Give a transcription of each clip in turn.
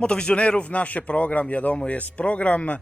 Motowizjonerów nasz program, wiadomo, jest program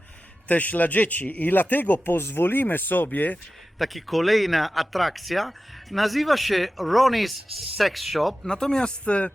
też dla dzieci i dlatego pozwolimy sobie taka kolejna atrakcja. Nazywa się Ronnie's Sex Shop, natomiast e,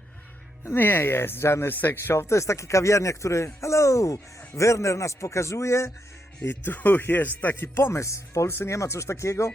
nie jest żaden sex shop. To jest taki kawiarnia, który, hello, Werner nas pokazuje i tu jest taki pomysł. W Polsce nie ma coś takiego.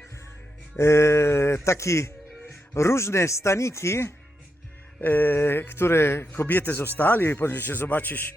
E, taki różne staniki, które kobiety zostali. Możecie zobaczyć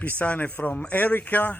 pisane from Erica.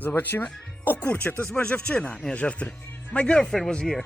Zobaczymy. O kurczę, to jest moja dziewczyna. Nie, żartuję. My girlfriend was here.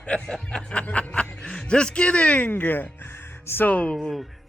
Just kidding! So,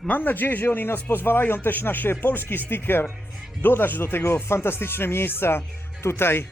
mam nadzieję, że oni nas pozwalają też nasz polski sticker dodać do tego fantastycznego miejsca tutaj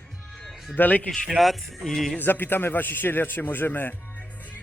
w daleki świat i zapytamy właściciela, czy możemy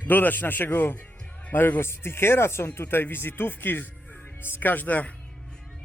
dodać naszego małego stickera. Są tutaj wizytówki z każda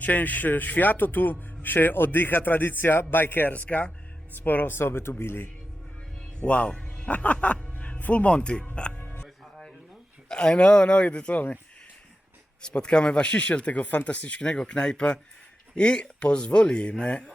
część świata. Tu się oddycha tradycja bajkerska. Sporo osoby tu byli. Wow. Full Monty. I know, no, you told me. Spotkamy właściciel tego fantastycznego knajpa i pozwolimy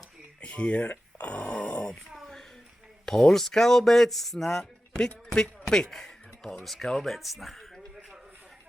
here. O, Polska obecna. Pik, pik, pik. Polska obecna.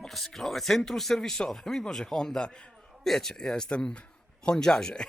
Motocyklowe centrum serwisowe, mimo że Honda. Wiecie, ja jestem Hondziarze.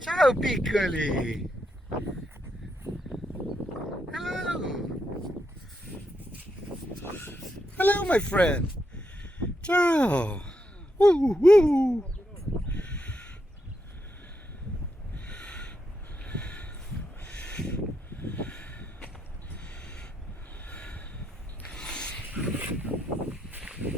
Ciao piccoli! My friend! Ciao! Woo, woo.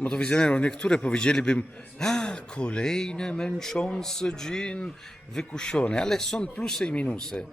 Motowizjonero, niektóre powiedzieliby, a kolejny męczący dzień wykusiony, ale są plusy i minusy.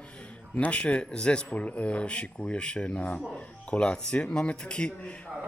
Nasz zespół e, szykuje się na kolację. Mamy takie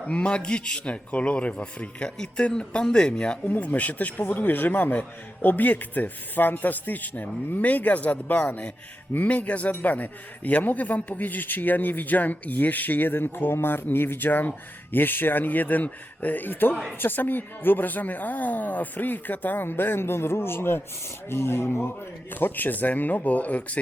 magiczne kolory w Afryce i ten pandemia, umówmy się, też powoduje, że mamy obiekty fantastyczne, mega zadbane, mega zadbane. Ja mogę wam powiedzieć, że ja nie widziałem jeszcze jeden komar, nie widziałem jeszcze ani jeden e, i to czasami wyobrażamy, a Afryka tam będą różne i mm, chodźcie ze mną, bo e, chcę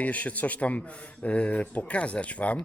jeszcze coś tam e, pokazać wam,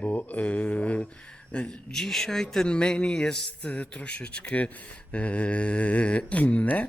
bo Dzisiaj ten menu jest e, troszeczkę e, inne.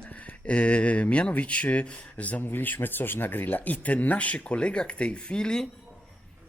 Mianowicie zamówiliśmy coś na grilla. I ten nasz kolega w tej chwili,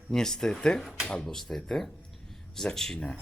niestety, albo stety, zaczyna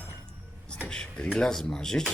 z grilla zmarzyć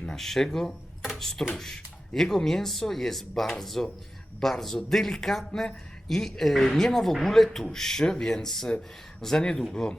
naszego struś. Jego mięso jest bardzo, bardzo delikatne i e, nie ma w ogóle tuszy, więc e, za niedługo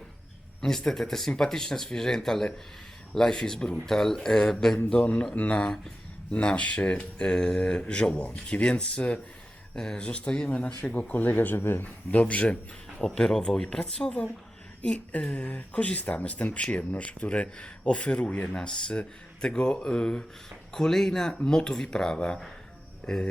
Niestety te sympatyczne zwierzęta, ale life is brutal, e, będą na nasze e, żołądki. Więc e, zostajemy naszego kolega, żeby dobrze operował i pracował. I korzystamy z ten przyjemność, które oferuje nas tego kolejna motowiprawa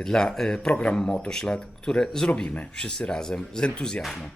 dla program Motoszlak, które zrobimy wszyscy razem z entuzjazmem.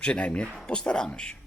Przynajmniej postaramy się.